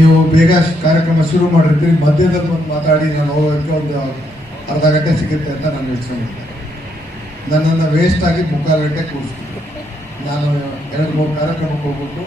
ನೀವು ಬೇಗ ಕಾರ್ಯಕ್ರಮ ಶುರು ಮಾಡಿರ್ತೀರಿ. ಮಧ್ಯದಲ್ಲಿ ಬಂದು ಮಾತಾಡಿ, ನಾನು ಹೋಗೋಕ್ಕೆ ಒಂದು ಅರ್ಧ ಗಂಟೆ ಸಿಗುತ್ತೆ ಅಂತ ನಾನು ಯೋಚನೆ ನನ್ನನ್ನು ವೇಸ್ಟ್ ಆಗಿ ಮುಕ್ಕಾಲು ಗಂಟೆ ಕೂರಿಸ್ತಿದ್ದೆ ನಾನು ಎರಡು, ಮೂರು ಕಾರ್ಯಕ್ರಮಕ್ಕೆ ಹೋಗ್ಬಿಟ್ಟು,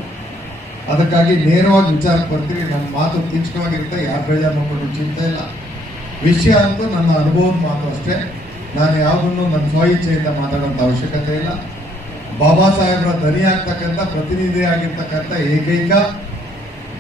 ಅದಕ್ಕಾಗಿ ನೇರವಾಗಿ ವಿಚಾರಕ್ಕೆ ಬರ್ತೀವಿ ನನ್ನ ಮಾತು ತೀಕ್ಷ್ಣವಾಗಿರುತ್ತೆ. ಯಾರು ಬೇಜಾರು ಮಾಡ್ಕೊಂಡು ಚಿಂತೆ ಇಲ್ಲ. ವಿಷಯ ಅಂತೂ ನನ್ನ ಅನುಭವದ ಮಾತು ಅಷ್ಟೇ. ನಾನು ಯಾವುದನ್ನು ನನ್ನ ಸ್ವಇಚ್ಛೆಯಿಂದ ಮಾತಾಡೋಂಥ ಅವಶ್ಯಕತೆ ಇಲ್ಲ. ಬಾಬಾ ಸಾಹೇಬರ ಧ್ವನಿ ಆಗ್ತಕ್ಕಂಥ ಪ್ರತಿನಿಧಿ ಆಗಿರ್ತಕ್ಕಂಥ ಏಕೈಕ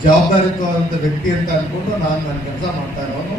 ಜವಾಬ್ದಾರಿತ್ವವಾದಂಥ ವ್ಯಕ್ತಿ ಅಂತ ಅಂದ್ಕೊಂಡು ನಾನು ನನ್ನ ಕೆಲಸ ಮಾಡ್ತಾ ಇರೋನು.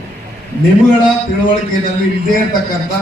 ನಿಮ್ಗಳ ತಿಳುವಳಿಕೆಯಲ್ಲಿ ಇಲ್ಲದೇ ಇರತಕ್ಕಂಥ,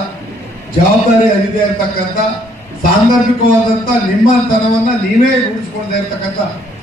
ಜವಾಬ್ದಾರಿ ಅರಿದೇ ಇರತಕ್ಕಂಥ ಸಾಂದರ್ಭಿಕವಾದಂಥ ನಿಮ್ಮತನವನ್ನ ನೀವೇ ರೂಢಿಸ್ಕೊಳ್ದೇ ಇರತಕ್ಕಂಥ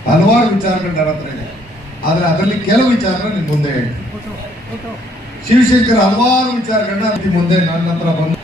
ಹಲವಾರು ವಿಚಾರಗಳು ನನ್ನ ಹತ್ರ ಇದೆ. ಆದರೆ ಅದರಲ್ಲಿ ಕೆಲವು ವಿಚಾರನ ನಿಮ್ಮ ಮುಂದೆ ಹೇಳ್ತೀನಿ ಶಿವಶಂಕರ್ ಹಲವಾರು ವಿಚಾರಗಳನ್ನ ನಿಮ್ಮ ಮುಂದೆ ನನ್ನ ಹತ್ರ ಬಂದು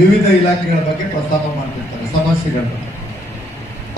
ವಿವಿಧ ಇಲಾಖೆಗಳ ಬಗ್ಗೆ ಪ್ರಸ್ತಾಪ ಮಾಡ್ತಿರ್ತಾರೆ, ಸಮಸ್ಯೆಗಳ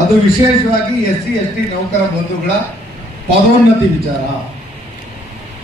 ಅದು ವಿಶೇಷವಾಗಿ ಎಸ್ ಸಿ ಎಸ್ ಟಿ ನೌಕರ ಬಂಧುಗಳ ಪದೋನ್ನತಿ ವಿಚಾರ.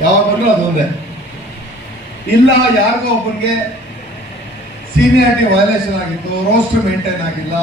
ಯಾವಾಗ ಅದು ಅದೊಂದೇ ಇಲ್ಲ, ಯಾರಿಗೋ ಒಬ್ಬನಿಗೆ ಸೀನಿಯಾರಿಟಿ ವಯಲೇಷನ್ ಆಗಿತ್ತು ರೋಸ್ಟ್ ಮೇಂಟೈನ್ ಆಗಿಲ್ಲ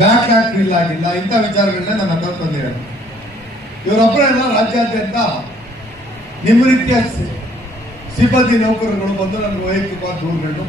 ಬ್ಯಾಕ್ ಲ್ಯಾಕ್ ಇಲ್ಲ ಆಗಿಲ್ಲ, ಇಂಥ ವಿಚಾರಗಳನ್ನೇ ನನ್ನ ಹತ್ರ ತಂದಿರೋದು ಇವರೊಬ್ಬರೆಲ್ಲ ರಾಜ್ಯಾದ್ಯಂತ ನಿಮ್ಮ ರೀತಿಯ ಸಿಬ್ಬಂದಿ ನೌಕರರುಗಳು ಬಂದು ನನ್ನ ವೈಯಕ್ತಿಕ ದೂರುಗಳನ್ನು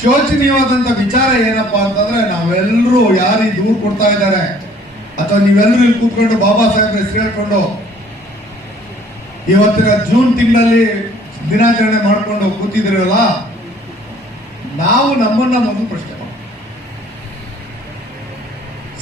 ಶೋಚನೀಯವಾದಂಥ ವಿಚಾರ ಏನಪ್ಪಾ ಅಂತಂದ್ರೆ ನಾವೆಲ್ಲರೂ ಯಾರಿಗೆ ದೂರು ಕೊಡ್ತಾ ಇದ್ದಾರೆ ಅಥವಾ ನೀವೆಲ್ಲರೂ ಇಲ್ಲಿ ಕೂತ್ಕೊಂಡು ಬಾಬಾ ಸಾಹೇಬ್ರ ಹೆಸರು ಹೇಳ್ಕೊಂಡು ಇವತ್ತಿನ ಜೂನ್ ತಿಂಗಳಲ್ಲಿ ದಿನಾಚರಣೆ ಮಾಡಿಕೊಂಡು ಕೂತಿದಿರಲ್ಲ ನಾವು ನಮ್ಮನ್ನ ಮೊದಲು ಪ್ರಶ್ನೆ.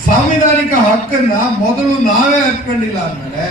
ಸಾಂವಿಧಾನಿಕ ಹಕ್ಕನ್ನ ಮೊದಲು ನಾವೇ ಅರ್ಕೊಂಡಿಲ್ಲ ಅಂದ್ಮೇಲೆ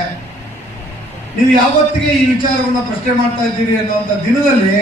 ನೀವು ಯಾವತ್ತಿಗೆ ಈ ವಿಚಾರವನ್ನ ಪ್ರಶ್ನೆ ಮಾಡ್ತಾ ಇದ್ದೀರಿ ಅನ್ನುವಂಥ ದಿನದಲ್ಲಿ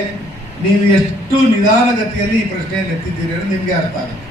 ನೀವು ಎಷ್ಟು ನಿಧಾನಗತಿಯಲ್ಲಿ ಈ ಪ್ರಶ್ನೆಯನ್ನು ಎತ್ತಿದ್ದೀರಿ ಅನ್ನೋದು ನಿಮಗೆ ಅರ್ಥ ಆಗುತ್ತೆ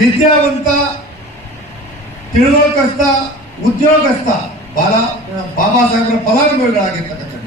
ವಿದ್ಯಾವಂತ, ತಿಳುವಳಿಕಸ್ಥ, ಉದ್ಯೋಗಸ್ಥ, ಬಾಲ, ಬಾಬಾ ಸಾಹೇಬರ ಫಲಾನುಭವಿಗಳಾಗಿರ್ತಕ್ಕಂಥ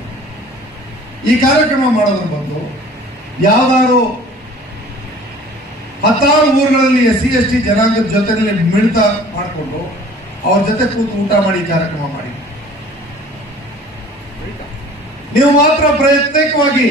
ಈ ಕಾರ್ಯಕ್ರಮ ಮಾಡೋದ್ರ ಬಂದು ಯಾವ್ದಾದ್ರು ಹತ್ತಾರು ಊರುಗಳಲ್ಲಿ ಎಸ್ ಸಿ, ಎಸ್ ಟಿ ಜನಾಂಗದ ಜೊತೆಯಲ್ಲಿ ಮಿಳಿತ ಮಾಡಿಕೊಂಡು ಅವ್ರ ಜೊತೆ ಕೂತು ಊಟ ಮಾಡಿ ಕಾರ್ಯಕ್ರಮ ಮಾಡಿ. ನೀವು ಮಾತ್ರ ಪ್ರತ್ಯೇಕವಾಗಿ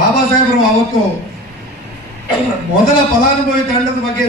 ಬಾಬಾ ಸಾಹೇಬರು ಅವತ್ತು ಮೊದಲ ಫಲಾನುಭವಿ ತಂಡದ ಬಗ್ಗೆ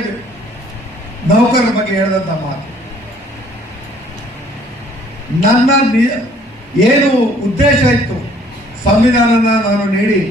ನೌಕರರ ಬಗ್ಗೆ ಹೇಳಿದಂತ ಮಾತು. ನನ್ನ ಏನು ಉದ್ದೇಶ ಇತ್ತು, ಸಂವಿಧಾನನ ನಾನು ನೀಡಿ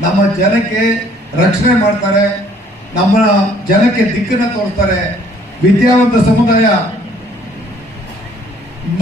ನಮ್ಮ ಜನಕ್ಕೆ ರಕ್ಷಣೆ ಮಾಡ್ತಾರೆ, ನಮ್ಮ ಜನಕ್ಕೆ ದಿಕ್ಕನ್ನು ತೋರಿಸ್ತಾರೆ, ವಿದ್ಯಾವಂತ ಸಮುದಾಯ.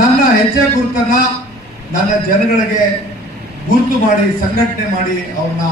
ನನ್ನ ಹೆಜ್ಜೆ ಗುರುತನ್ನ ನನ್ನ ಜನಗಳಿಗೆ ಗುರುತು ಮಾಡಿ, ಸಂಘಟನೆ ಮಾಡಿ ಅವ್ರನ್ನ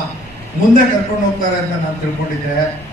ಮುಂದೆ ಕರ್ಕೊಂಡು ಹೋಗ್ತಾರೆ ಅಂತ ನಾನು ತಿಳ್ಕೊಂಡಿದ್ದೆ.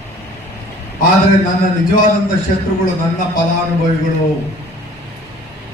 ಆದರೆ ನನ್ನ ನಿಜವಾದಂಥ ಶತ್ರುಗಳು, ನನ್ನ ಫಲಾನುಭವಿಗಳು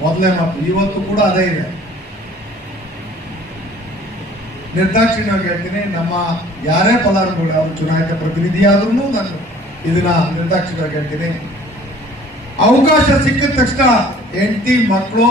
ಮೊದಲೇ ಮಾತು ಇವತ್ತು ಕೂಡ ಅದೇ ಇದೆ. ನಿರ್ದಾಕ್ಷಿಣ್ಯವಾಗಿ ಹೇಳ್ತೀನಿ, ನಮ್ಮ ಯಾರೇ ಫಲಾನುಭವಿಗಳು, ಅವರು ಚುನಾಯಿತ ಪ್ರತಿನಿಧಿಯಾದ್ರೂ ನಾನು ಇದನ್ನ ನಿರ್ದಾಕ್ಷಿಣ್ಯವಾಗಿ ಹೇಳ್ತೀನಿ. ಅವಕಾಶ ಸಿಕ್ಕಿದ ತಕ್ಷಣ ಹೆಂಡತಿ ಮಕ್ಕಳು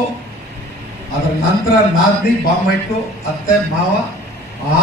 ಅದರ ನಂತರ ನಾದ್ನಿ ಇಟ್ಟು ಅತ್ತೆ, ಮಾವ,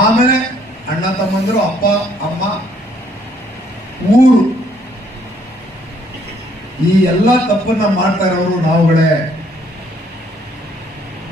ಆಮೇಲೆ ಅಣ್ಣ, ತಮ್ಮಂದಿರು, ಅಪ್ಪ, ಅಮ್ಮ, ಊರು. ಈ ಎಲ್ಲ ತಪ್ಪನ್ನ ಮಾಡ್ತಾ ಇರೋರು ನಾವುಗಳೇ.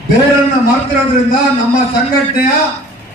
ಬೇರನ್ನ ಮಾಡ್ತಿರೋದ್ರಿಂದ ನಮ್ಮ ಸಂಘಟನೆಯ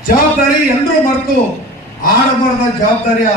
ಜವಾಬ್ದಾರಿ ಎಲ್ಲರೂ ಮರೆತು ಆಡಂಬರದ ಜವಾಬ್ದಾರಿಯ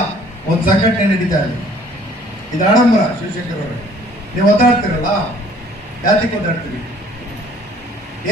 ಒಂದು ಸಂಘಟನೆ ನಡೀತಾ ಇದೆ. ಇದು ಆಡಂಬರ, ಶಿವಶಂಕರ್ ಅವರೇ. ನೀವು ಒದ್ದಾಡ್ತಿರಲ್ಲ? ಯಾತಕ್ಕೆ ಒದ್ದಾಡ್ತೀರಿ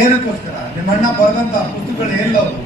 ಏನಕ್ಕೋಸ್ಕರ? ನಿಮ್ಮ ಅಣ್ಣ ಬರೆದಂತ ಪುಸ್ತಕಗಳು ಎಲ್ಲವು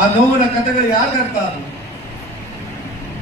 ಆ ನೋವಿನ ಕಥೆಗಳು ಯಾಕೆ ಅರ್ಥ ಅದು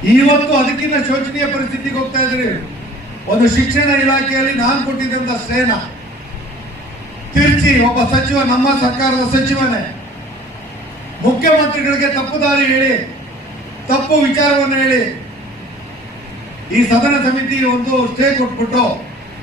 ಇವತ್ತು ಅದಕ್ಕಿಂತ ಶೋಚನೀಯ ಪರಿಸ್ಥಿತಿಗೆ ಹೋಗ್ತಾ ಇದ್ರಿ ಒಂದು ಶಿಕ್ಷಣ ಇಲಾಖೆಯಲ್ಲಿ ನಾನು ಕೊಟ್ಟಿದ್ದಂತ ಸೇನ ತಿರ್ಚಿ ಒಬ್ಬ ಸಚಿವ, ನಮ್ಮ ಸರ್ಕಾರದ ಸಚಿವನೇ. ಮುಖ್ಯಮಂತ್ರಿಗಳಿಗೆ ತಪ್ಪು ದಾರಿ ಹೇಳಿ, ತಪ್ಪು ವಿಚಾರವನ್ನು ಹೇಳಿ. ಈ ಸದನ ಸಮಿತಿ ಒಂದು ಸ್ಟೇ ಕೊಟ್ಬಿಟ್ಟು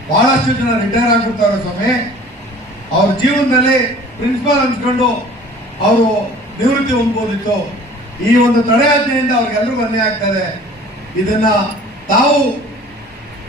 ಬಹಳಷ್ಟು ಜನ ರಿಟೈರ್ ಆಗ್ಬಿಡ್ತಾರೆ ಸ್ವಾಮಿ. ಅವ್ರ ಜೀವನದಲ್ಲಿ ಪ್ರಿನ್ಸಿಪಾಲ್ ಅನ್ಸ್ಕೊಂಡು ಅವರು ನಿವೃತ್ತಿ ಹೊಂದ್ಬೋದಿತ್ತು. ಈ ಒಂದು ತಡೆಯಾಜ್ಞೆಯಿಂದ ಅವ್ರಿಗೆಲ್ಲರಿಗೂ ಅನ್ಯಾಯ ಆಗ್ತದೆ ಇದನ್ನ ತಾವು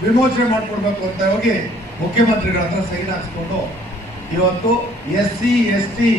ವಿಮೋಚನೆ ಮಾಡಿಕೊಡ್ಬೇಕು ಅಂತ ಹೋಗಿ ಮುಖ್ಯಮಂತ್ರಿಗಳ ಹತ್ರ ಸೈನ್ ಹಾಕ್ಸ್ಕೊಂಡು ಇವತ್ತು ಎಸ್ ಸಿ, ಎಸ್ ಟಿ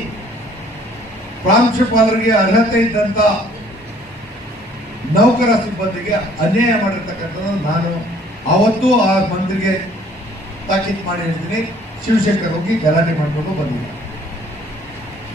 ಪ್ರಾಂಶುಪಾಲರಿಗೆ ಅರ್ಹತೆ ಇದ್ದಂತ ನೌಕರ ಸಿಬ್ಬಂದಿಗೆ ಅನ್ಯಾಯ ಮಾಡಿರ್ತಕ್ಕಂಥದ್ದು ನಾನು ಅವತ್ತು ಆ ಮಂತ್ರಿಗೆ ತಾಕೀತು ಮಾಡಿ ಹೇಳ್ತೀನಿ. ಶಿವಶಂಕರ್ ಹೋಗಿ ಗಲಾಟೆ ಮಾಡಿಕೊಂಡು ಬಂದಿದ್ದೆ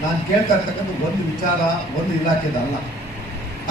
ನಾನು ಕೇಳ್ತಾ ಇರ್ತಕ್ಕಂಥ ಒಂದು ವಿಚಾರ, ಒಂದು ಇಲಾಖೆದಲ್ಲ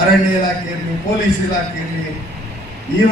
ಅರಣ್ಯ ಇಲಾಖೆ ಇರಲಿ, ಪೊಲೀಸ್ ಇಲಾಖೆ ಇರಲಿ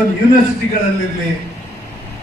ಒಂದು ಯೂನಿವರ್ಸಿಟಿಗಳಲ್ಲಿರಲಿ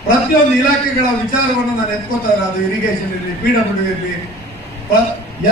ಪ್ರತಿಯೊಂದು ಇಲಾಖೆಗಳ ವಿಚಾರವನ್ನು ನಾನು ಎತ್ಕೋತಾ ಇಲ್ಲ ಅದು ಇರಿಗೇಷನ್ ಇರಲಿ ಪಿ ಡಬ್ಲ್ಯೂ ಇರಲಿ.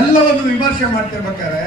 ಎಲ್ಲವನ್ನು ವಿಮರ್ಶೆ ಮಾಡ್ತಿರ್ಬೇಕಾದ್ರೆ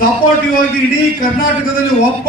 ಸಪೋರ್ಟಿವ್ ಆಗಿ ಇಡೀ ಕರ್ನಾಟಕದಲ್ಲಿ ಒಬ್ಬ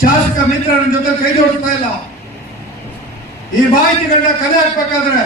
ಶಾಸಕ ಮಿತ್ರ ಜೊತೆ ಕೈ ಜೋಡಿಸ್ತಾ ಇಲ್ಲ. ಈ ಮಾಹಿತಿಗಳನ್ನ ಕಲೆ ಹಾಕ್ಬೇಕಾದ್ರೆ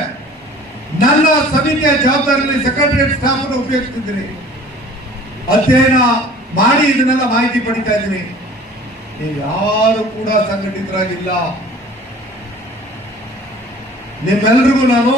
ನನ್ನ ಸಮಿತಿಯ ಜವಾಬ್ದಾರಿಯಲ್ಲಿ ಸೆಕ್ರೆಟರಿಯೇಟ್ ಸ್ಟಾಫ್ ಅನ್ನು ಉಪಯೋಗಿಸ್ತಿದ್ದೀನಿ. ಅಧ್ಯಯನ ಮಾಡಿ ಇದನ್ನೆಲ್ಲ ಮಾಹಿತಿ ಪಡಿತಾ ಇದ್ದೀನಿ. ನೀವು ಯಾರು ಕೂಡ ಸಂಘಟಿತರಾಗಿಲ್ಲ. ನಿಮ್ಮೆಲ್ರಿಗೂ ನಾನು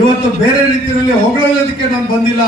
ಇವತ್ತು ಬೇರೆ ರೀತಿಯಲ್ಲಿ ಹೊಗಳೋದಕ್ಕೆ ನಾನು ಬಂದಿಲ್ಲ.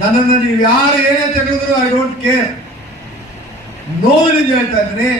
ನನ್ನನ್ನು ನೀವು ಯಾರು ಏನೇ ತೆಗೆದ್ರು ಐ ಡೋಂಟ್ ಕೇರ್ ನೋವಿನಿಂದ ಹೇಳ್ತಾ ಇದ್ದೀನಿ.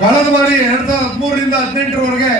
ಕಳೆದ ಬಾರಿ ಎರಡ್ ಸಾವಿರದ ಹದಿಮೂರರಿಂದ ಹದಿನೆಂಟರವರೆಗೆ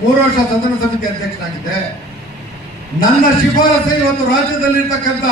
ಮೂರು ವರ್ಷ ಸದನ ಸಮಿತಿ ಅಧ್ಯಕ್ಷನಾಗಿದ್ದೆ. ನನ್ನ ಶಿಫಾರಸೆ ಇವತ್ತು ರಾಜ್ಯದಲ್ಲಿರ್ತಕ್ಕಂಥ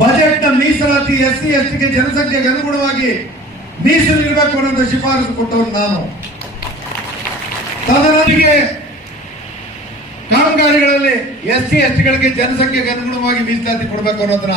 ಬಜೆಟ್ನ ಮೀಸಲಾತಿ ಎಸ್ ಸಿ ಎಸ್ ಟಿಗೆ ಜನಸಂಖ್ಯೆಗೆ ಅನುಗುಣವಾಗಿ ಮೀಸಲಿರಬೇಕು ಅನ್ನೋ ಶಿಫಾರಸು ಕೊಟ್ಟವನು ನಾನು. ತದನೊಂದಿಗೆ ಕಾಮಗಾರಿಗಳಲ್ಲಿ ಎಸ್ ಸಿ ಎಸ್ ಟಿಗಳಿಗೆ ಜನಸಂಖ್ಯೆಗೆ ಅನುಗುಣವಾಗಿ ಮೀಸಲಾತಿ ಕೊಡಬೇಕು ಅನ್ನೋದನ್ನ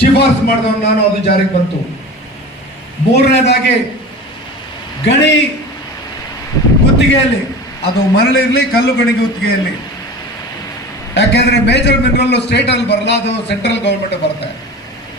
ಶಿಫಾರಸು ಮಾಡಿದವನು ನಾನು, ಅದು ಜಾರಿಗೆ ಬಂತು. ಮೂರನೇದಾಗಿ, ಗಣಿ ಗುತ್ತಿಗೆಯಲ್ಲಿ, ಅದು ಮರಳಿರಲಿ ಕಲ್ಲು ಗಣಿ ಗುತ್ತಿಗೆಯಲ್ಲಿ. ಯಾಕೆಂದರೆ ಮೇಜರ್ ಮಿನರಲ್ ಸ್ಟೇಟ್ ಅಲ್ಲಿ ಬರಲ್ಲ, ಅದು ಸೆಂಟ್ರಲ್ ಗೌರ್ಮೆಂಟ್ ಬರುತ್ತೆ.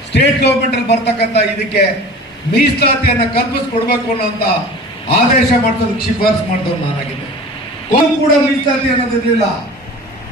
ಸ್ಟೇಟ್ ಗೌರ್ಮೆಂಟಲ್ಲಿ ಬರ್ತಕ್ಕಂಥ ಇದಕ್ಕೆ ಮೀಸಲಾತಿಯನ್ನು ಕಲ್ಪಿಸ್ಕೊಡ್ಬೇಕು ಅನ್ನೋಂಥ ಆದೇಶ ಮಾಡ್ತವ್ರು ಶಿಫಾರಸು ಮಾಡಿದವ್ರು ನಾನಾಗಿದೆ ಕೋಮ್ ಕೂಡ ಮೀಸಲಾತಿ ಅನ್ನೋದಿರಲಿಲ್ಲ.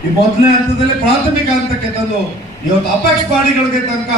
ಈ ಮೊದಲನೇ ಹಂತದಲ್ಲಿ ಪ್ರಾಥಮಿಕ ಹಂತಕ್ಕೆ ತಂದು ಇವತ್ತು ಅಪಕ್ಷ ಪಾಡಿಗಳಿಗೆ ತನಕ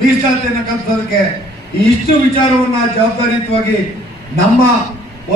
ಮೀಸಲಾತಿಯನ್ನು ಕಲಿಸೋದಕ್ಕೆ ಈ ಇಷ್ಟು ವಿಚಾರವನ್ನ ಜವಾಬ್ದಾರಿಯುತವಾಗಿ ನಮ್ಮ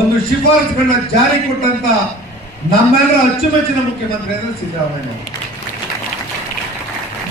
ಒಂದು ಶಿಫಾರಸುಗಳನ್ನ ಜಾರಿ ಕೊಟ್ಟಂತ ನಮ್ಮೆಲ್ಲರ ಅಚ್ಚುಮೆಚ್ಚಿನ ಮುಖ್ಯಮಂತ್ರಿ ಅಂದ್ರೆ ಸಿದ್ದರಾಮಯ್ಯ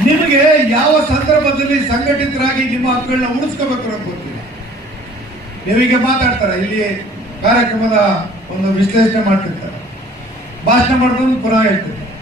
ನಿಮಗೆ ಯಾವ ಸಂದರ್ಭದಲ್ಲಿ ಸಂಘಟಿತರಾಗಿ ನಿಮ್ಮ ಹಕ್ಕುಗಳನ್ನ ಉಳಿಸ್ಕೋಬೇಕು ಅನ್ನೋದು ಗೊತ್ತಿಲ್ಲ. ನೀವೀಗ ಮಾತಾಡ್ತಾರೆ, ಇಲ್ಲಿ ಕಾರ್ಯಕ್ರಮದ ಒಂದು ವಿಶ್ಲೇಷಣೆ ಮಾಡ್ತಿರ್ತಾರೆ. ಭಾಷಣ ಮಾಡಿದ್ರು ಪುನಃ ಹೇಳ್ತಿರ್ತಾರೆ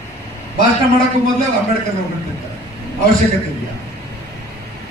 ಭಾಷಣ ಮಾಡೋಕ್ಕೂ ಮೊದಲೇ ಅಂಬೇಡ್ಕರ್ ಹೊರಟಿರ್ತಾರೆ ಅವಶ್ಯಕತೆ ಇದೆಯಾ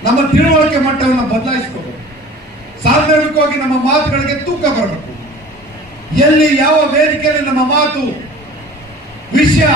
ನಮ್ಮ ತಿಳುವಳಿಕೆ ಮಟ್ಟವನ್ನು ಬದಲಾಯಿಸ್ಕೋಬೇಕು. ಸಾರ್ವಜನಿಕವಾಗಿ ನಮ್ಮ ಮಾತುಗಳಿಗೆ ತೂಕ ಬರಬೇಕು. ಎಲ್ಲಿ ಯಾವ ವೇದಿಕೆಯಲ್ಲಿ ನಮ್ಮ ಮಾತು, ವಿಷಯ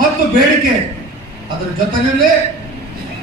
ಮತ್ತು ಬೇಡಿಕೆ, ಅದರ ಜೊತೆಯಲ್ಲೇ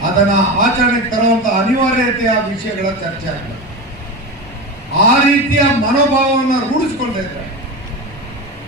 ಅದನ್ನು ಆಚರಣೆಗೆ ತರುವಂತಹ ಅನಿವಾರ್ಯತೆಯ ವಿಷಯಗಳ ಚರ್ಚೆ ಆಗಬೇಕು. ಆ ರೀತಿಯ ಮನೋಭಾವವನ್ನು ರೂಢಿಸಿಕೊಳ್ತಾ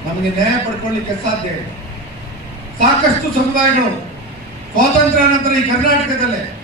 ನಮಗೆ ನ್ಯಾಯ ಪಡ್ಕೊಳ್ಳಿಕ್ಕೆ ಸಾಧ್ಯ ಇದೆ ಸಾಕಷ್ಟು ಸಮುದಾಯಗಳು ಸ್ವಾತಂತ್ರ್ಯ ನಂತರ ಈ ಕರ್ನಾಟಕದಲ್ಲೇ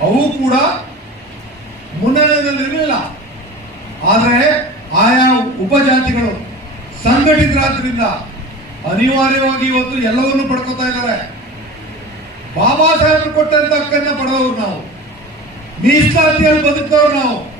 ಅವು ಕೂಡ ಮುನ್ನಡೆಯಲ್ಲಿರಲಿಲ್ಲ. ಆದರೆ ಆಯಾ ಉಪಜಾತಿಗಳು ಸಂಘಟಿತರಾದ್ರಿಂದ ಅನಿವಾರ್ಯವಾಗಿ ಇವತ್ತು ಎಲ್ಲವನ್ನೂ ಪಡ್ಕೋತಾ ಇದ್ದಾರೆ. ಬಾಬಾ ಸಾಹೇಬರು ಕೊಟ್ಟಂತ ಹಕ್ಕನ್ನ ಪಡೆದವ್ರು ನಾವು. ಮೀಸಲಾತಿಯಲ್ಲಿ ಬದುಕಿದವ್ರು ನಾವು.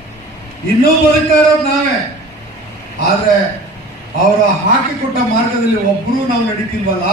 ಇನ್ನೂ ಬದುಕ್ತಾ ಇರೋದು ನಾವೇ. ಆದ್ರೆ ಅವರ ಹಾಕಿಕೊಟ್ಟ ಮಾರ್ಗದಲ್ಲಿ ಒಬ್ಬರೂ ನಾವು ನಡೀತಿಲ್ವಲ್ಲ?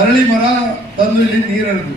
ಅರಳಿ ಮರ ತಂದು ಇಲ್ಲಿ ನೀರೆಳೆದು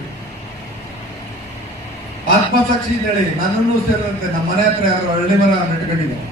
ಆತ್ಮಸಾಕ್ಷಿ ಹೇಳಿ, ನನ್ನನ್ನು ಸೇರಿದಂತೆ ನಮ್ಮ ಮನೆ ಹತ್ರ ಯಾರು ಅರಳಿ ಮರ ನೆಟ್ಕೊಂಡಿದ್ದಾರೆ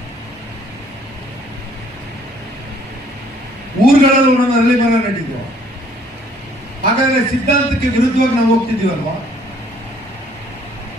ಊರುಗಳಲ್ಲಿ ಒಂದೊಂದು ಅರಳಿ ಮರ ನೆಟ್ಟಿದ್ವು ಹಾಗಾದ್ರೆ ಸಿದ್ಧಾಂತಕ್ಕೆ ವಿರುದ್ಧವಾಗಿ ನಾವು ಹೋಗ್ತಿದೀವಲ್ವಾ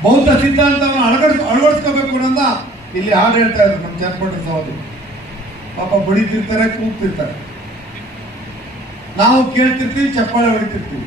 ಬೌದ್ಧ ಸಿದ್ಧಾಂತವನ್ನು ಅಳಗಡ್ ಅಳವಡಿಸ್ಕೋಬೇಕು ಅಂತ ಇಲ್ಲಿ ಹಾಡು ಹೇಳ್ತಾ ಇದ್ರು? ನಮ್ಮ ಚನ್ನಪಟ್ಟ ಸಹೋದರಿ ಪಾಪ ಬಡಿತಿರ್ತಾರೆ, ಕೂಗ್ತಿರ್ತಾರೆ. ನಾವು ಕೇಳ್ತಿರ್ತೀವಿ, ಚಪ್ಪಾಳೆ ಹೊಡಿತಿರ್ತೀವಿ.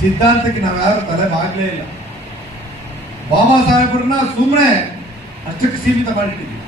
ಸಿದ್ಧಾಂತಕ್ಕೆ ನಾವು ಯಾರು ತಲೆ ಬಾಗ್ಲೇ ಇಲ್ಲ. ಬಾಬಾ ಸಾಹೇಬ್ರನ್ನ ಸುಮ್ಮನೆ ಅಷ್ಟಕ್ಕೆ ಸೀಮಿತ ಮಾಡಿಟ್ಟಿದ್ವಿ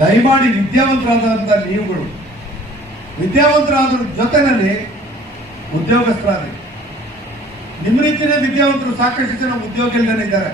ದಯಮಾಡಿ ವಿದ್ಯಾವಂತರಾದಂಥ ನೀವುಗಳು ವಿದ್ಯಾವಂತರಾದ ಜೊತೆನಲ್ಲಿ ಉದ್ಯೋಗಸ್ಥರಾದ್ರಿ ನಿಮ್ಮ ರೀತಿಯೇ ವಿದ್ಯಾವಂತರು ಸಾಕಷ್ಟು ಜನ ಉದ್ಯೋಗ ಇದ್ದಾರೆ.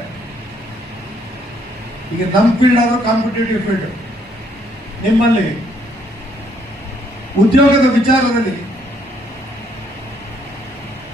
ಈಗ ನಮ್ಮ ಫೀಲ್ಡ್ ಆದ್ರೂ ಕಾಂಪಿಟೇಟಿವ್ ಫೀಲ್ಡ್ ನಿಮ್ಮಲ್ಲಿ ಉದ್ಯೋಗದ ವಿಚಾರದಲ್ಲಿ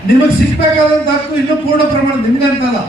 ನಿಮಗೆ ಸಿಗ್ಬೇಕಾದಂತ ಹಕ್ಕು ಇನ್ನೂ ಪೂರ್ಣ ಪ್ರಮಾಣ ನಿಮ್ಗಂತಲ್ಲ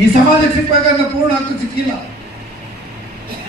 ಈ ಸಮಾಜಕ್ಕೆ ಸಿಗ್ಬೇಕಾದ ಪೂರ್ಣ ಹಕ್ಕು ಸಿಕ್ಕಿಲ್ಲ.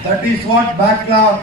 That is what backlog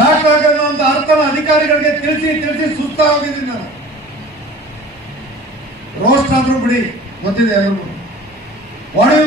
backlog ಅನ್ನುವಂತ ಅರ್ಥನ ಅಧಿಕಾರಿಗಳಿಗೆ ತಿಳಿಸಿ ತಿಳಿಸಿ ಸುಸ್ತಾಗಿದ್ದೀನಿ ನಾನು. ರೋಸ್ಟ್ ಆದರೂ ಬಿಡಿ, ಗೊತ್ತಿದೆ ಎಲ್ಲರಿಗೂ ವಾಟ್ ಯು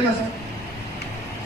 ಇಲ್ಲ ಸರ್.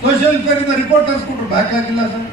ಸೋಷಿಯಲ್ ಫೇರಿಂದ ರಿಪೋರ್ಟ್ ತರಿಸ್ಕೊಟ್ರು ಬ್ಯಾಕ್ಲಾಗ್ ಇಲ್ಲ ಸರ್.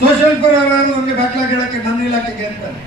ಸೋಷಿಯಲ್ ಫೇರ್ ಯಾರು ಅವ್ರಿಗೆ ಬ್ಯಾಕ್ಲಾಗ್ ಹೇಳಕ್ಕೆ, ನನ್ನ ಇಲಾಖೆಗೆ ಅಂತಾರೆ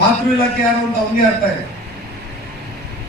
ಮಾತೃ ಇಲಾಖೆ ಯಾರು ಅಂತ ಅವನಿಗೆ ಅರ್ಥ ಇದೆ.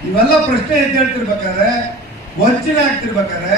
ಇವೆಲ್ಲ ಪ್ರಶ್ನೆ ಎದ್ದೇಳ್ತಿರ್ಬೇಕಾದ್ರೆ ವಂಚನೆ ಆಗ್ತಿರ್ಬೇಕಾದ್ರೆ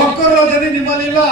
ಒಕ್ಕರೋಧನೆ ನಿಮ್ಮಲ್ಲಿ ಇಲ್ಲ.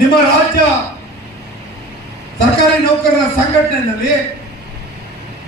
ನಿಮ್ಮ ರಾಜ್ಯ ಸರ್ಕಾರಿ ನೌಕರರ ಸಂಘಟನೆಯಲ್ಲಿ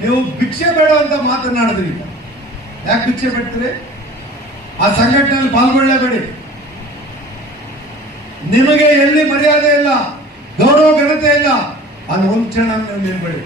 ನೀವು ಭಿಕ್ಷೆ ಬೇಡ ಅಂತ ಮಾತನಾಡಿದ್ರಿ ಯಾಕೆ ಭಿಕ್ಷೆ ಬಿಡ್ತೀರಿ? ಆ ಸಂಘಟನೆಯಲ್ಲಿ ಪಾಲ್ಗೊಳ್ಳಬೇಡಿ. ನಿಮಗೆ ಎಲ್ಲಿ ಮರ್ಯಾದೆ ಇಲ್ಲ, ಗೌರವ ಘನತೆ ಇಲ್ಲ, ಅಲ್ಲಿ ಒಂದು ಕ್ಷಣ ನೀವು ನಿಲ್ಬೇಡಿ.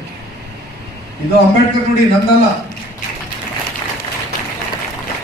ಇದು ಅಂಬೇಡ್ಕರ್ ನೋಡಿ ನಂದಲ್ಲ.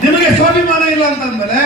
ನಿಮಗೆ ಸ್ವಾಭಿಮಾನ ಇಲ್ಲ ಅಂತಂದ್ಮೇಲೆ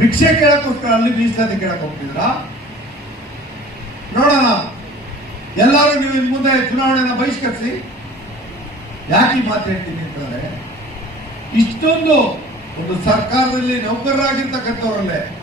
ಭಿಕ್ಷೆ ಕೇಳಕ್ಕೋಸ್ಕರ ಅಲ್ಲಿ ಮೀಸಲಾತಿ ಕೇಳಕ್ ಹೋಗ್ತಿದ್ರ ನೋಡೋಣ. ಎಲ್ಲರೂ ನೀವು ಮುಂದೆ ಚುನಾವಣೆನ ಬಹಿಷ್ಕರಿಸಿ ಯಾಕೆ ಈ ಮಾತು ಹೇಳ್ತೀನಿ ಅಂತಂದ್ರೆ ಇಷ್ಟೊಂದು ಒಂದು ಸರ್ಕಾರದಲ್ಲಿ ನೌಕರರಾಗಿರ್ತಕ್ಕಂಥವರಲ್ಲೇ,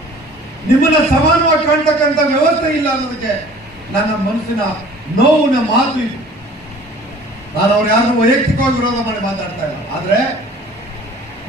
ನಿಮ್ಮನ್ನ ಸಮಾನವಾಗಿ ಕಾಣ್ತಕ್ಕಂಥ ವ್ಯವಸ್ಥೆ ಇಲ್ಲ ಅನ್ನೋದಕ್ಕೆ ನನ್ನ ಮನಸ್ಸಿನ ನೋವಿನ ಮಾತು ಇದು. ನಾನು ಅವ್ರು ಯಾರು ವೈಯಕ್ತಿಕವಾಗಿ ವಿರೋಧ ಮಾಡಿ ಮಾತಾಡ್ತಾ ಇಲ್ಲ. ಆದ್ರೆ,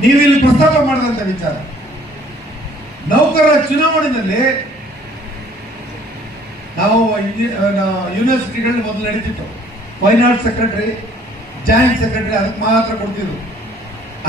ನೀವು ಇಲ್ಲಿ ಪ್ರಸ್ತಾಪ ಮಾಡಿದಂತ ವಿಚಾರ. ನೌಕರರ ಚುನಾವಣೆಯಲ್ಲಿ ನಾವು ಯೂನಿವರ್ಸಿಟಿಗಳಲ್ಲಿ ಮೊದಲು ನಡೀತಿತ್ತು. Fine arts secretary joint secretary ಅದಕ್ಕೆ ಮಾತ್ರ ಕೊಡ್ತಿದ್ರು.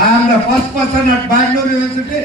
I am the first person at Bangalore university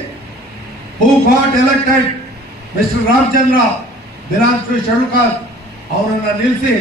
who fought elected mister Ramachandra ಬಿಲಾಸ್ ಶಣುಕಾಸ್ ಅವರನ್ನು ನಿಲ್ಲಿಸಿ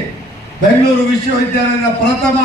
ಬೆಂಗಳೂರು ವಿಶ್ವವಿದ್ಯಾಲಯದ ಪ್ರಥಮ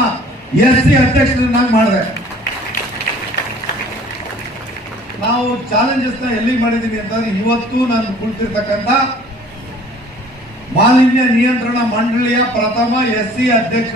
ಎಸ್ ಸಿ ಅಧ್ಯಕ್ಷರನ್ನಾಗಿ ಮಾಡಿದೆ. ನಾವು ಚಾಲೆಂಜಸ್ನ ಎಲ್ಲಿ ಮಾಡಿದೀನಿ ಅಂತಂದ್ರೆ ಇವತ್ತು ನಾನು ಕುಳಿತಿರ್ತಕ್ಕಂಥ ಮಾಲಿನ್ಯ ನಿಯಂತ್ರಣ ಮಂಡಳಿಯ ಪ್ರಥಮ ಎಸ್ ಸಿ ಅಧ್ಯಕ್ಷ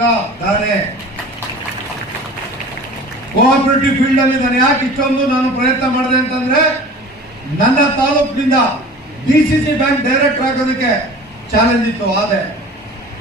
ಕೋಆಪರೇಟಿವ್ ಫೀಲ್ಡ್ ಅಲ್ಲಿ ನಾನು ಯಾಕೆ ಇಷ್ಟೊಂದು ನಾನು ಪ್ರಯತ್ನ ಮಾಡಿದೆ ಅಂತಂದ್ರೆ, ನನ್ನ ತಾಲೂಕಿನಿಂದ ಡಿ ಬ್ಯಾಂಕ್ ಡೈರೆಕ್ಟರ್ ಆಗೋದಕ್ಕೆ ಚಾಲೆಂಜ್ ಇತ್ತು, ಆದೆ.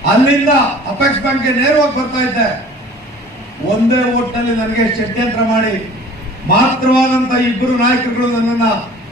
ಅಲ್ಲಿಂದ ಅಪೆಕ್ಸ್ ಬ್ಯಾಂಕ್ಗೆ ನೇರವಾಗಿ ಬರ್ತಾ ಇದ್ದೆ. ಒಂದೇ ಓಟ್ನಲ್ಲಿ ನನಗೆ ಷಡ್ಯಂತ್ರ ಮಾಡಿ ಮಾತ್ರವಾದಂತ ಇಬ್ಬರು ನಾಯಕರುಗಳು ನನ್ನನ್ನ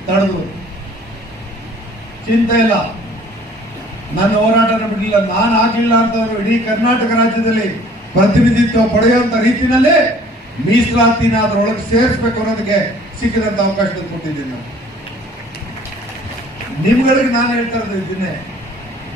ತಡೆದು ಚಿಂತೆ ಇಲ್ಲ. ನನ್ನ ಹೋರಾಟನ ಬಿಡಲಿಲ್ಲ. ನಾನು ಆಗಲಿಲ್ಲ ಅಂತ ಇಡೀ ಕರ್ನಾಟಕ ರಾಜ್ಯದಲ್ಲಿ ಪ್ರತಿನಿಧಿತ್ವ ಪಡೆಯುವಂಥ ರೀತಿನಲ್ಲಿ ಮೀಸಲಾತಿನ ಅದರೊಳಗೆ ಸೇರಿಸ್ಬೇಕು ಅನ್ನೋದಕ್ಕೆ ಸಿಕ್ಕಿದಂತ ಅವಕಾಶ ಕೊಟ್ಟಿದ್ದೀನಿ ನಾನು. ನಿಮ್ಗಳಿಗೆ ನಾನು ಹೇಳ್ತಾ ಇದ್ದೀನಿ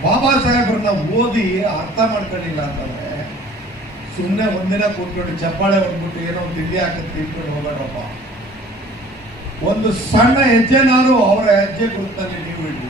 ಬಾಬಾ ಸಾಹೇಬ್ರನ್ನ ಓದಿ ಅರ್ಥ ಮಾಡ್ಕೊಂಡಿಲ್ಲ ಅಂತಂದ್ರೆ ಸುಮ್ಮನೆ ಒಂದಿನ ಕೂತ್ಕೊಂಡು ಚಪ್ಪಾಳೆ ಹೊಡ್ಬಿಟ್ಟು ಏನೋ ಒಂದು ತಿಂಡಿ ಹಾಕಿ ಇಟ್ಕೊಂಡು ಹೋಗೋಣಪ್ಪ. ಒಂದು ಸಣ್ಣ ಹೆಜ್ಜೆನಾರು ಅವರ ಹೆಜ್ಜೆ ಗುರುತಲ್ಲಿ ನೀವು ಇಡಿ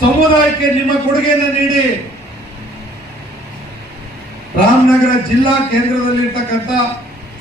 ಸಮುದಾಯಕ್ಕೆ ನಿಮ್ಮ ಕೊಡುಗೆಯನ್ನು ನೀಡಿ. ರಾಮನಗರ ಜಿಲ್ಲಾ ಕೇಂದ್ರದಲ್ಲಿ ಇರ್ತಕ್ಕಂಥ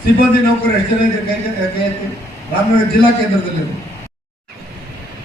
ಸಿಬ್ಬಂದಿ ನೌಕರರು ಎಷ್ಟು ಜನ ಕೈ ಕೈ- ರಾಮನಗರ ಜಿಲ್ಲಾ ಕೇಂದ್ರದಲ್ಲಿ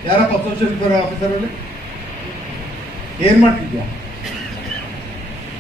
ಯಾರಪ್ಪ ಸೋಷಿಯಲ್ ವೆಲ್ಫೇರ್ ಆಫೀಸರ್ ಅಲ್ಲಿ? ಏನ್ ಮಾಡ್ತಿದ್ಯಾ?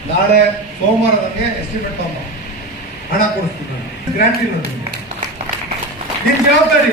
ನಾಳೆ ಸೋಮವಾರ ಎಸ್ಟಿಮೇಟ್ ತಗೊಂಬ ಹಣ ಕೊಡಿಸ್ತೀನಿ ಗ್ರ್ಯಾಂಟಿ ಇರೋದು ಜವಾಬ್ದಾರಿ?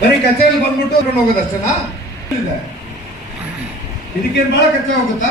ಬರೀ ಕಚೇರಿ ಬಂದ್ಬಿಟ್ಟು ಹೋಗೋದಷ್ಟೇನಾ ಇದಕ್ಕೇನು ಬಹಳ ಖರ್ಚು ಹೋಗುತ್ತಾ?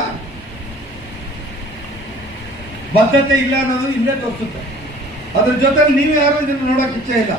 ಬದ್ಧತೆ ಇಲ್ಲ ಅನ್ನೋದು ಇಲ್ಲೇ ತೋರಿಸುತ್ತೆ. ಅದ್ರ ಜೊತೆ ನೀವು ಯಾರು ಇದನ್ನು ನೋಡೋಕೆ ಇಚ್ಛೆ ಇಲ್ಲ.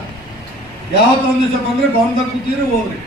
ಯಾವತ್ತೊಂದು ಒಂದು ದಿವಸ ಬಂದ್ರೆ ಭವನದಾಗ ಕೂತೀರಿ ಹೋಗ್ರಿ.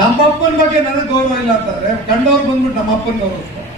ನಮ್ಮಪ್ಪನ ಬಗ್ಗೆ ನನಗೆ ಗೌರವ ಇಲ್ಲ ಅಂತಂದ್ರೆ ಕಂಡವ್ರು ಬಂದ್ಬಿಟ್ಟು ನಮ್ಮಪ್ಪನ ಗೌರವಿಸ್ತಾರೆ.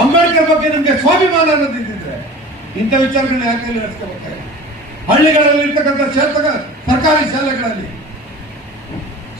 ಅಂಬೇಡ್ಕರ್ ಬಗ್ಗೆ ನಿಮ್ಗೆ ಸ್ವಾಭಿಮಾನ ಅನ್ನೋದಿದ್ರೆ ಇಂಥ ವಿಚಾರಗಳನ್ನ ಯಾಕೆ ನಡೆಸ್ಕೋಬೇಕಾಗಿ ಹಳ್ಳಿಗಳಲ್ಲಿ ಇರ್ತಕ್ಕಂಥ ಸರ್ಕಾರಿ ಶಾಲೆಗಳಲ್ಲಿ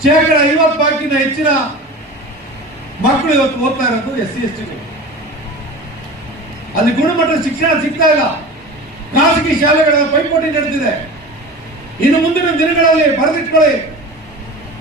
ಶೇಕಡ ಐವತ್ತು ಬಾಕಿನ ಹೆಚ್ಚಿನ ಮಕ್ಕಳು ಇವತ್ತು ಓದ್ತಾ ಇರೋದು ಎಸ್ ಸಿ, ಎಸ್ ಟಿ. ಅಲ್ಲಿ ಗುಣಮಟ್ಟದ ಶಿಕ್ಷಣ ಸಿಗ್ತಾ ಇಲ್ಲ ಖಾಸಗಿ ಶಾಲೆಗಳ ಪೈಪೋಟಿ ನಡೆದಿದೆ. ಇನ್ನು ಮುಂದಿನ ದಿನಗಳಲ್ಲಿ ಬರೆದಿಟ್ಕೊಳ್ಳಿ.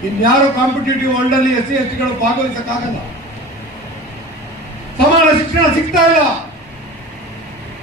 ಇನ್ಯಾರೋ ಕಾಂಪಿಟೇಟಿವ್ ವರ್ಲ್ಡ್ ಅಲ್ಲಿ ಎಸ್ ಸಿ, ಎಸ್ ಟಿಗಳು ಭಾಗವಹಿಸಕ್ಕಾಗಲ್ಲ. ಸಮಾನ ಶಿಕ್ಷಣ ಸಿಗ್ತಾ ಇಲ್ಲ.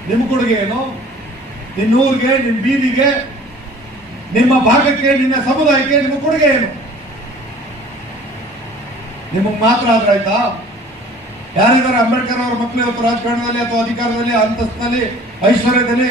ನಿಮ್ಮ ಕೊಡುಗೆ ಏನು? ನಿನ್ನ ಊರಿಗೆ ನಿಮ್ಮ ಬೀದಿಗೆ, ನಿಮ್ಮ ಭಾಗಕ್ಕೆ, ನಿನ್ನ ಸಮುದಾಯಕ್ಕೆ ನಿಮ್ಮ ಕೊಡುಗೆ ಏನು? ನಿಮಗೆ ಮಾತ್ರ ಆದ್ರೆ ಆಯ್ತಾ? ಯಾರಿದ್ದಾರೆ ಅಂಬೇಡ್ಕರ್ ಅವರ ಮಕ್ಕಳು ಇವತ್ತು ರಾಜಕಾರಣದಲ್ಲಿ ಅಥವಾ ಅಧಿಕಾರದಲ್ಲಿ, ಅಂತಸ್ತಿನಲ್ಲಿ, ಐಶ್ವರ್ಯದಲ್ಲಿ?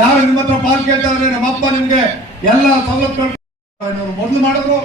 ಯಾರು ನಿಮ್ಮ ಹತ್ರ ಪಾಲ್ ಕೇಳ್ತಾ ಇದ್ರೆ ನಮ್ಮಪ್ಪ ನಿಮ್ಗೆ ಎಲ್ಲ ಸವಲತ್ತುಗಳು ಮೊದಲು ಮಾಡಿದ್ರು,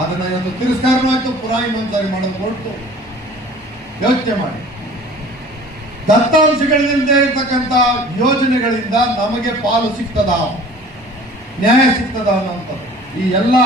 ಅದನ್ನ ಇವತ್ತು ತಿರಸ್ಕಾರನೂ ಆಯ್ತು ಪುರಾ ಇನ್ನೊಂದ್ಸಾರಿ ಮಾಡೋದು ಹೊರಟು. ಯೋಚನೆ ಮಾಡಿ. ದತ್ತಾಂಶಗಳಿಂದ ಇರ್ತಕ್ಕಂತ ಯೋಜನೆಗಳಿಂದ ನಮಗೆ ಪಾಲು ಸಿಗ್ತದ? ನ್ಯಾಯ ಸಿಗ್ತದ ಅನ್ನೋಂಥದ್ದು ಈ ಎಲ್ಲ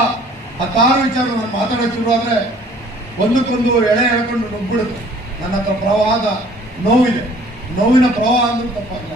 ಹತ್ತಾರು ವಿಚಾರ ನಾನು ಮಾತಾಡೋಕೆ ಆದರೆ ಒಂದಕ್ಕೊಂದು ಎಳೆ ಎಳ್ಕೊಂಡು ನುಗ್ಬಿಡುತ್ತೆ. ನನ್ನ ಹತ್ರ ಪ್ರವಾಹದ ನೋವಿದೆ. ನೋವಿನ ಪ್ರವಾಹ ಅಂದ್ರೂ ತಪ್ಪಾಗ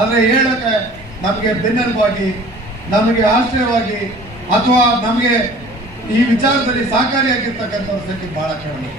ಆದರೆ ಹೇಳಕ್ಕೆ ನಮಗೆ ಬೆನ್ನೆಲುಬಾಗಿ, ನಮಗೆ ಆಶ್ರಯವಾಗಿ, ಅಥವಾ ನಮಗೆ ಈ ವಿಚಾರದಲ್ಲಿ ಸಹಕಾರಿಯಾಗಿರ್ತಕ್ಕಂಥವ್ರ ಸಂಖ್ಯೆ ಬಹಳ ಕಡಿಮೆ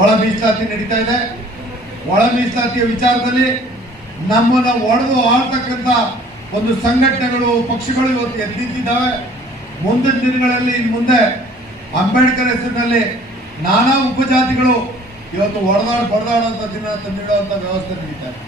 ಒಳ ಮೀಸಲಾತಿ ನಡೀತಾ ಇದೆ. ಒಳ ಮೀಸಲಾತಿಯ ವಿಚಾರದಲ್ಲಿ ನಮ್ಮನ್ನು ಒಡೆದು ಆಡ್ತಕ್ಕಂಥ ಒಂದು ಸಂಘಟನೆಗಳು, ಪಕ್ಷಗಳು ಇವತ್ತು ಎದ್ದಿದ್ದಾವೆ ಮುಂದಿನ ದಿನಗಳಲ್ಲಿ ಮುಂದೆ ಅಂಬೇಡ್ಕರ್ ಹೆಸರಿನಲ್ಲಿ ನಾನಾ ಉಪಜಾತಿಗಳು ಇವತ್ತು ಒಡೆದಾಡ್ ಬಡದಾಡುವಂತ ದಿನ ತಂದಿಡುವಂತ ವ್ಯವಸ್ಥೆ ನಡೀತಾರೆ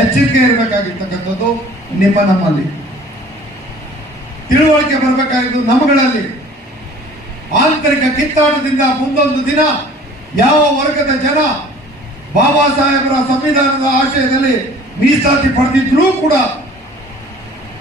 ಎಚ್ಚರಿಕೆ ಇರಬೇಕಾಗಿರ್ತಕ್ಕಂಥದ್ದು ನಿಮ್ಮ ನಮ್ಮಲ್ಲಿ. ತಿಳುವಳಿಕೆ ಬರಬೇಕಾಗಿದ್ದು ನಮ್ಮಗಳಲ್ಲಿ. ಆಂತರಿಕ ಕಿತ್ತಾಟದಿಂದ ಮುಂದೊಂದು ದಿನ ಯಾವ ವರ್ಗದ ಜನ ಬಾಬಾ ಸಾಹೇಬರ ಸಂವಿಧಾನದ ಆಶಯದಲ್ಲಿ ಮೀಸಲಾತಿ ಪಡೆದಿದ್ರೂ ಕೂಡ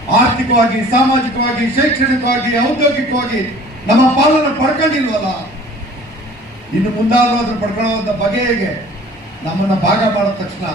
ಆರ್ಥಿಕವಾಗಿ, ಸಾಮಾಜಿಕವಾಗಿ, ಶೈಕ್ಷಣಿಕವಾಗಿ, ಔದ್ಯೋಗಿಕವಾಗಿ ನಮ್ಮ ಪಾಲನ್ನು ಪಡ್ಕೊಂಡಿಲ್ವಲ್ಲ? ಇನ್ನು ಮುಂದಾದ್ರೂ ಅದ್ರ ಬಗೆ ಹೇಗೆ? ನಮ್ಮನ್ನ ಭಾಗ ಮಾಡಿದ ತಕ್ಷಣ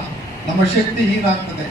ನಮ್ಮ ಶಕ್ತಿ ಹೀನ ಆಗ್ತದೆ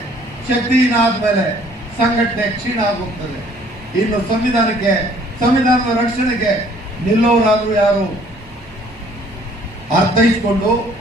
ಶಕ್ತಿ ಆದಮೇಲೆ ಆದ್ಮೇಲೆ ಸಂಘಟನೆ ಕ್ಷೀಣ ಆಗೋಗ್ತದೆ. ಇನ್ನು ಸಂವಿಧಾನಕ್ಕೆ, ಸಂವಿಧಾನದ ರಕ್ಷಣೆಗೆ ನಿಲ್ಲೋರಾದರೂ ಯಾರು ಅರ್ಥೈಸಿಕೊಂಡು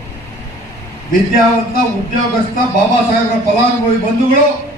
ವಿದ್ಯಾವಂತ, ಉದ್ಯೋಗಸ್ಥ, ಬಾಬಾ ಸಾಹೇಬರ ಫಲಾನುಭವಿ ಬಂಧುಗಳು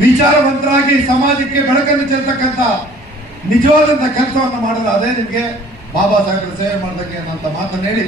ವಿಚಾರವಂತರಾಗಿ ಸಮಾಜಕ್ಕೆ ಬೆಳಕನ್ನು ಚೆಲ್ತಕ್ಕಂಥ ನಿಜವಾದಂತ ಕೆಲಸವನ್ನು ಮಾಡಲು ಅದೇ ನಿಮಗೆ ಬಾಬಾ ಸಾಹೇಬರ ಸೇವೆ ಮಾಡಿದಂಗೆ ಅನ್ನೋಂಥ ಮಾತನ್ನು ಹೇಳಿ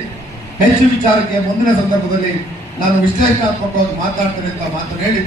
ಹೆಚ್ಚು ವಿಚಾರಕ್ಕೆ ಮುಂದಿನ ಸಂದರ್ಭದಲ್ಲಿ ನಾನು ವಿಶ್ಲೇಷಣಾತ್ಮಕವಾಗಿ ಮಾತಾಡ್ತೇನೆ ಅಂತ ಮಾತನ್ನು ಹೇಳಿ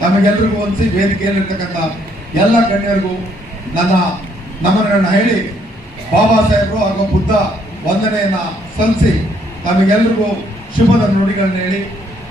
ತಮಗೆಲ್ಲರಿಗೂ ಹೊಂದಿಸಿ ವೇದಿಕೆಯಲ್ಲಿರ್ತಕ್ಕಂಥ ಎಲ್ಲ ಗಣ್ಯರಿಗೂ ನನ್ನ ನಮನಗಳನ್ನು ಹೇಳಿ ಬಾಬಾ ಸಾಹೇಬರು ಹಾಗೂ ಬುದ್ಧ ವಂದನೆಯನ್ನು ಸಲ್ಲಿಸಿ ತಮಗೆಲ್ಲರಿಗೂ ಶುಭದ ನುಡಿಗಳನ್ನ ಹೇಳಿ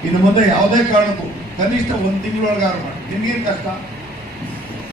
ಇನ್ನು ಮುಂದೆ ಯಾವುದೇ ಕಾರಣಕ್ಕೂ ಕನಿಷ್ಠ ಒಂದು ತಿಂಗಳೊಳಗಾರು ಮಾಡಿ ನಿಮ್ಗೇನು ಕಷ್ಟ